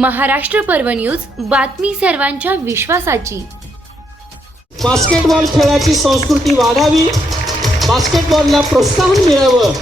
महाराष्ट्र पर्व न्यूज बातमी सर्वांच्या विश्वासाची. बास्केटबॉल खेळाची संस्कृती वाढावी बास्केटबॉलला प्रोत्साहन मिळावं.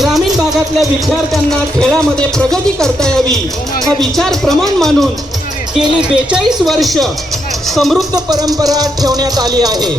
ग्रामीण भागातल्या विद्यार्थ्यांना खेळामध्ये प्रगती करता यावी हा विचार प्रमाण मानून गेली बेचाळीस वर्ष समृद्ध परंपरा ठेवण्यात आली आहे.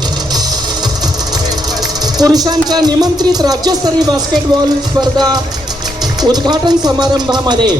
पुरुषांच्या निमंत्रित राज्यस्तरीय बास्केटबॉल स्पर्धा उद्घाटन समारंभामध्ये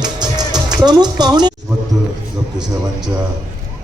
प्रमुख पाहुणे देशभक्त साहेबांच्या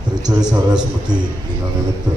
त्रेचाळीसाव्या स्मृती दिनानिमित्त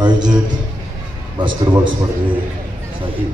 आयोजित बास्केटबॉल स्पर्धेसाठी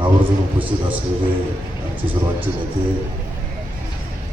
आवर्जून उपस्थित असलेले आमचे सर्वांचे नेते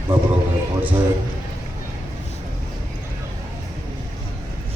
बाबुराव गायकवाड साहेब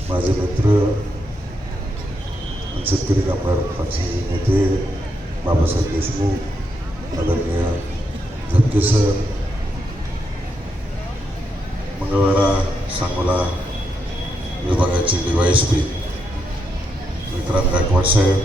माझे मित्र शेतकरी कामगार पक्षाचे नेते बाबासाहेब देशमुख आदरणीय झपके सर मंगळवेढा सांगोला विभागाचे D Y S P Vikrant Gaikwad साहेब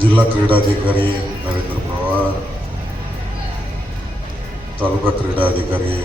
जिल्हा क्रीडाधिकारी नरेंद्र पवार तालुका क्रीडा अधिकारी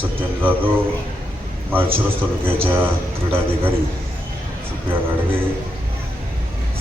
सत्यन जाधव माळशिरस तालुक्याच्या क्रीडा अधिकारी सुप्रिया गाडवे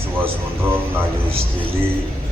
सुभाष मंडळ नागेश तेली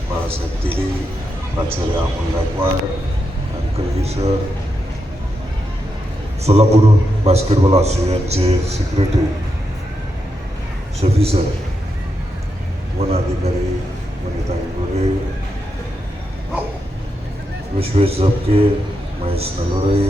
बाळासाहेब तेली प्राचार्य अमोल गायकवाड अंकलजी सर सोलापूर बास्केटबॉल असोसिएशनचे सेक्रेटरी शफी सर वन अधिकारी वनिता इंगोले विश्वेश झपके महेश नलोरे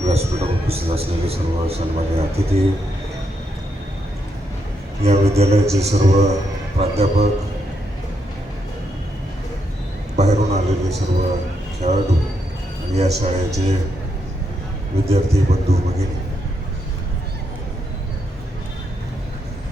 व्यासपीठावर उपस्थित असलेले सर्व सन्मान्य अतिथी या विद्यालयाचे सर्व प्राध्यापक बाहेरून आलेले सर्व खेळाडू आणि या शाळेचे विद्यार्थी बंधू भगिनी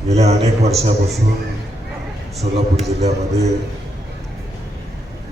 गेल्या अनेक वर्षापासून सोलापूर जिल्ह्यामध्ये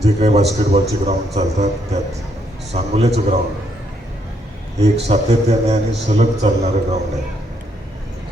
जे काही बास्केटबॉलचे ग्राउंड चालतात त्यात सांगोलेचं ग्राउंड हे एक सातत्याने आणि सलग चालणारं ग्राउंड आहे.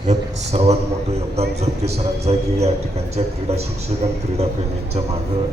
यात सर्वात मोठं योगदान झपके सरांचं आहे की या ठिकाणच्या क्रीडा शिक्षक आणि क्रीडाप्रेमींच्या मागं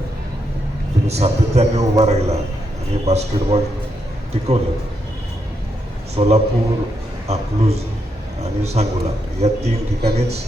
तुम्ही सातत्याने उभा राहिला आणि बास्केटबॉल टिकवलं. सोलापूर अकलूज आणि सांगोला या तीन ठिकाणीच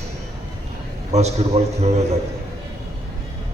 बास्केटबॉल खेळला जाते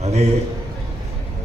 आणि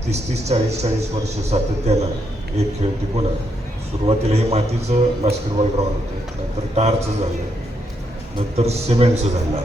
तीस तीस चाळीस चाळीस वर्ष सातत्यानं एक खेळ टिकवला सुरुवातीला हे मातीचं बास्केटबॉल ग्राउंड होतं. नंतर टारचं झालं. नंतर सिमेंटचं झालं.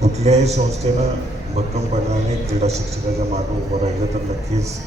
कुठल्याही संस्थेनं भक्कमपणाने क्रीडा शिक्षकाच्या मागं उभं राहिलं तर नक्कीच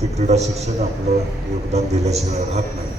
ते क्रीडा शिक्षक आपलं योगदान दिल्याशिवाय राहत नाही.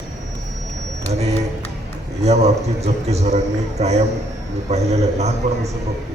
आणि या बाबतीत झपके सरांनी कायम मी पाहिलेलं आहे. लहानपणापासून बघतो.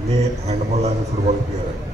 मी हँडबॉल आणि फुटबॉल प्लेअर आहे.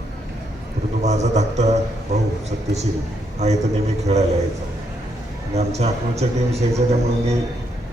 परंतु माझा धाकटा भाऊ सत्यशील हा इथं नेहमी खेळायला यायचा. आणि आमच्या अकलूच्या टीम्स यायच्या त्यामुळे मी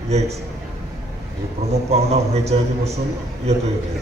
यायचो प्रमुख पाहुणा व्हायच्या आधीपासून येतो येतो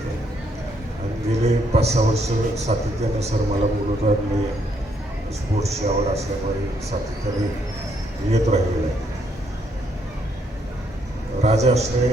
आणि गेले पाच सहा वर्ष सातत्याने सर मला बोलवतात मी स्पोर्ट्सची आवड असल्यामुळे सातत्याने येत राहिलेलं आहे. राजाश्रय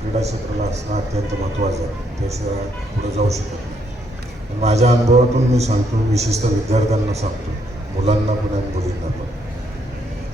क्रीडा क्षेत्राला असणं अत्यंत महत्त्वाचं आहे. त्याशिवाय पुढे जाऊ शकत नाही. माझ्या अनुभवातून मी सांगतो विशेषतः विद्यार्थ्यांना सांगतो मुलांना पण आणि मुलींना पण.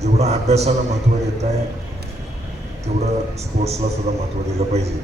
जेवढं अभ्यासाला महत्त्व देत आहे तेवढं स्पोर्ट्सला सुद्धा महत्त्व दिलं पाहिजे.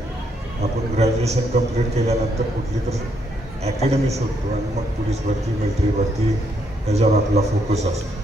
आपण ग्रॅज्युएशन कंप्लीट केल्यानंतर कुठली तर अकॅडमी शोधतो आणि मग पोलीस भरती मिलिटरी भरती ह्याच्यावर आपला फोकस असतो.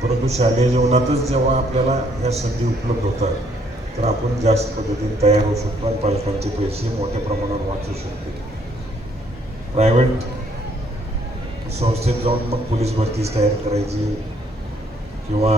परंतु शालेय जीवनातच जेव्हा आपल्याला ह्या संधी उपलब्ध होतात तर आपण जास्त पद्धतीने तयार होऊ शकतो आणि पालकांचे पैसे मोठ्या प्रमाणावर वाचू शकतो. प्रायव्हेट संस्थेत जाऊन मग पोलीस भरतीच तयार करायची किंवा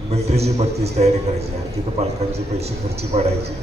मिलिटरीची भरतीच तयारी करायची आणि तिथं पालकांचे पैसे खर्ची पाडायचे.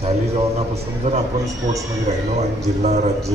शालेय जवानापासून जर आपण स्पोर्ट्समध्ये राहिलो आणि जिल्हा राज्य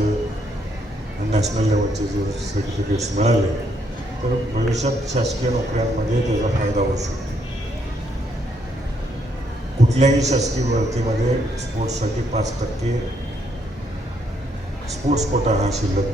आणि नॅशनल लेवलचे जे सर्टिफिकेट्स मिळाले तर भविष्यात शासकीय नोकऱ्यांमध्ये त्याचा फायदा होऊ शकतो. कुठल्याही शासकीय भरतीमध्ये स्पोर्ट्ससाठी पाच टक्के स्पोर्ट्स कोटा हा शिल्लक.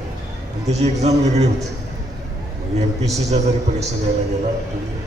आणि त्याची एक्झाम वेगळी होती. एम पी सीच्या जरी परीक्षा द्यायला गेला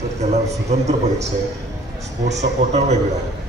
तर त्याला स्वतंत्र परीक्षा आहे. स्पोर्ट्सचा कोटा वेगळा आहे.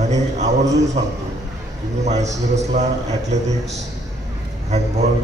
आणि आवर्जून सांगतो तुम्ही माळशिरसला ॲथलेटिक्स हँडबॉल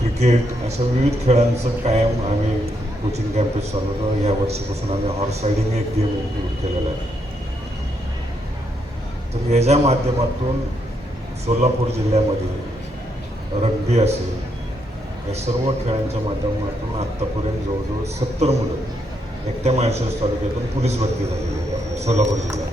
क्रिकेट अशा विविध खेळांचं कायम आम्ही कोचिंग कॅम्पस चालवतो. या वर्षीपासून आम्ही हॉर्स रायडिंग एक गेम इन्क्लूड केलेला आहे. तर याच्या माध्यमातून सोलापूर जिल्ह्यामध्ये रग्बी असेल या सर्व खेळांच्या माध्यमातून आत्तापर्यंत जवळजवळ सत्तर मुलं एकट्या माळशिरस तालुक्यातून पोलीस भरती झालेली आहे सोलापूर जिल्ह्यात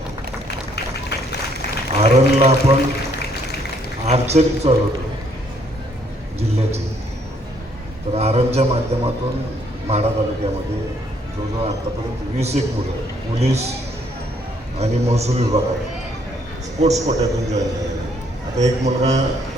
आरणला आपण आर्चरी चालवतो जिल्ह्याची. तर आरणच्या माध्यमातून माढा तालुक्यामध्ये जवळजवळ आत्तापर्यंत वीस एक मुलं पोलीस आणि महसूल विभागात स्पोर्ट्स कोट्यातून जॉईन झाले आता एक मुलगा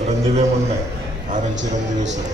रणदिवे म्हणून आहे आरणची रणदिवे सर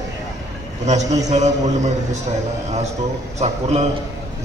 तो नॅशनल खेळा गोल्ड मेडलिस्ट राहिला आज तो चाकूरला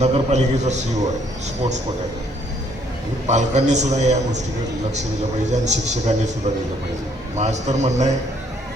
नगरपालिकेचा सी ओ आहे स्पोर्ट्स कोट्यात. पालकांनी सुद्धा या गोष्टीकडे लक्ष दिलं पाहिजे आणि शिक्षकांनी सुद्धा दिलं पाहिजे. माझं तर म्हणणं आहे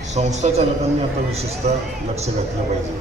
संस्था चालकांनी आता विशेषतः लक्ष घातलं पाहिजे.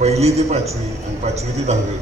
पहिली ते पाचवी आणि पाचवी ते दहावी.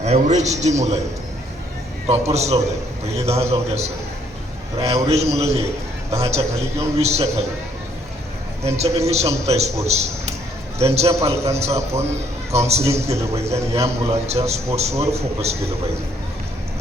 ॲव्हरेज जी मुलं आहेत टॉपर्स जाऊ द्या पहिली दहा जाऊ द्या सर. तर ॲव्हरेज मुलं जी आहेत दहाच्या खाली किंवा वीसच्या खाली त्यांच्याकडे ही क्षमता आहे स्पोर्ट्स त्यांच्या पालकांचं आपण काउन्सिलिंग केलं पाहिजे आणि या मुलांच्या स्पोर्ट्सवर फोकस केलं पाहिजे.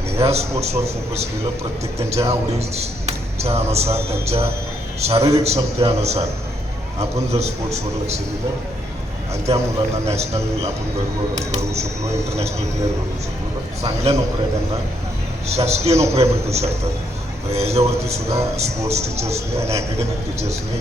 ह्या स्पोर्ट्सवर फोकस केलं प्रत्येक त्यांच्या आवडीच्या अनुसार त्यांच्या शारीरिक क्षमतेनुसार आपण जर स्पोर्ट्सवर लक्ष दिलं आणि त्या मुलांना नॅशनल आपण घडवू घडवू शकलो इंटरनॅशनल प्लेअर घडवू शकलो तर चांगल्या नोकऱ्या त्यांना शासकीय नोकऱ्या भेटू शकतात. तर ह्याच्यावरती सुद्धा स्पोर्ट्स टीचर्सनी आणि ॲकॅडमिक टीचर्सनी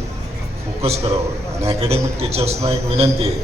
फोकस करावं. आणि ॲकॅडमिक टीचर्सना एक विनंती आहे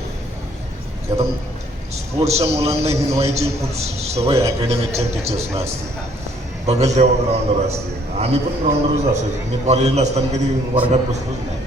की आता स्पोर्ट्सच्या मुलांना हिनवायची खूप सवय अकॅडमिकच्या टीचर्सना असते. बघल तेव्हा ग्राउंडवर असते. आम्ही पण ग्राउंडवरच असायचो. मी कॉलेजला असताना कधी वर्गात बसलोच नाही.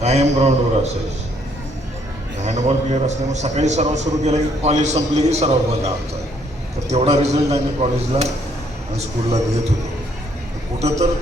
कायम ग्राउंडवर असायचो. हँडबॉल प्लेअर असल्यामुळे सकाळी सराव सुरू केला की कॉलेज संपले की सराव बंद आमचा. तर तेवढा रिझल्ट आम्ही कॉलेजला आणि स्कूलला देत होतो. कुठं तर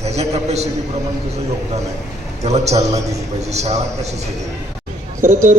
त्याच्या कॅपॅसिटीप्रमाणे त्याचं योगदान आहे. त्याला चालना दिली पाहिजे. शाळा कशासाठी? खरं तर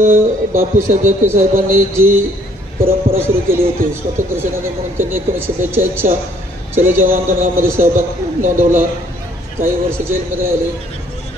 बापूसाहेब जगते साहेबांनी जी परंपरा सुरू केली होती स्वातंत्र्य सेनानी म्हणून त्यांनी एकोणीसशे बेचाळीसच्या चले जेव्हा आंदोलनामध्ये सहभाग नोंदवला काही वर्ष जेलमध्ये राहिले.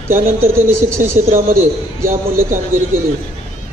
त्यानंतर त्यांनी शिक्षण क्षेत्रामध्ये जी अमूल्य कामगिरी केली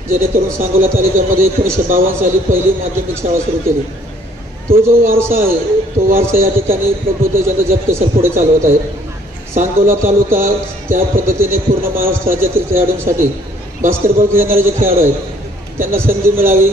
जेणेकरून सांगोला तालुक्यामध्ये एकोणीसशे बावन्न साली पहिली माध्यमिक शाळा सुरू केली. तो जो वारसा आहे तो वारसा या ठिकाणी प्रबुद्धचंद्र जगते सर पुढे चालवत आहेत सांगोला तालुका त्या पद्धतीने पूर्ण महाराष्ट्र राज्यातील खेळाडूंसाठी बास्केटबॉल खेळणारे जे खेळाडू आहेत त्यांना संधी मिळावी.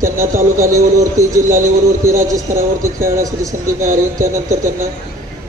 त्यांना तालुका लेवलवरती जिल्हा लेवलवरती राज्यस्तरावरती खेळण्यासाठी संधी मिळावी. त्यानंतर त्यांना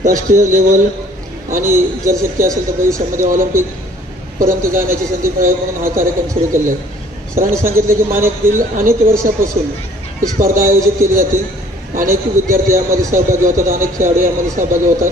राष्ट्रीय लेवल आणि जर शक्य असेल तर भविष्यामध्ये ऑलिम्पिकपर्यंत जाण्याची संधी मिळावी म्हणून हा कार्यक्रम सुरू केला आहे. सरांनी सांगितले की मानेक बिल अनेक वर्षापासून ही स्पर्धा आयोजित केली जाते. अनेक विद्यार्थी यामध्ये सहभागी होतात अनेक खेळाडू यामध्ये सहभागी होतात.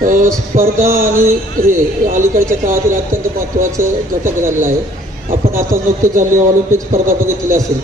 स्पर्धा आणि रे अलीकडच्या काळातील अत्यंत महत्त्वाचं घटक झालेलं आहे. आपण आता नुकतीच झाली ऑलिम्पिक स्पर्धा बघितली असेल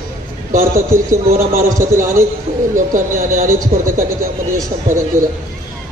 भारतातील किंबहुना महाराष्ट्रातील अनेक लोकांनी आणि अनेक स्पर्धकांनी त्यामध्ये यश संपादन केलं.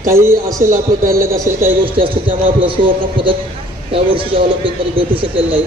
काही असेल आपलं बॅडलक असेल काही गोष्टी असतील त्यामुळे आपलं सुवर्ण पदक या वर्षीच्या ऑलिम्पिकमध्ये भेटू शकेल नाही.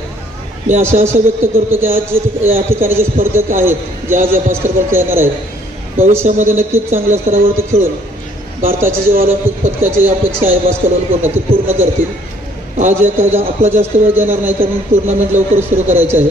मी अशा असं व्यक्त करतो की आज जे या ठिकाणी जे स्पर्धक आहेत जे आज या बास्केटबॉल खेळणार आहेत भविष्यामध्ये नक्कीच चांगल्या स्तरावरती खेळून भारताची जी ऑलिम्पिक पदकाची अपेक्षा आहे बास्केटबॉलकडून ती पूर्ण करतील. आज या आपला जास्त वेळ देणार नाही कारण टुर्नामेंट लवकर सुरू करायचं आहे.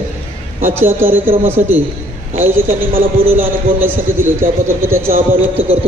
आजच्या कार्यक्रमासाठी आयोजकांनी मला बोलवलं आणि बोलण्यासाठी दिली त्याबद्दल मी त्यांचा आभार व्यक्त करतो.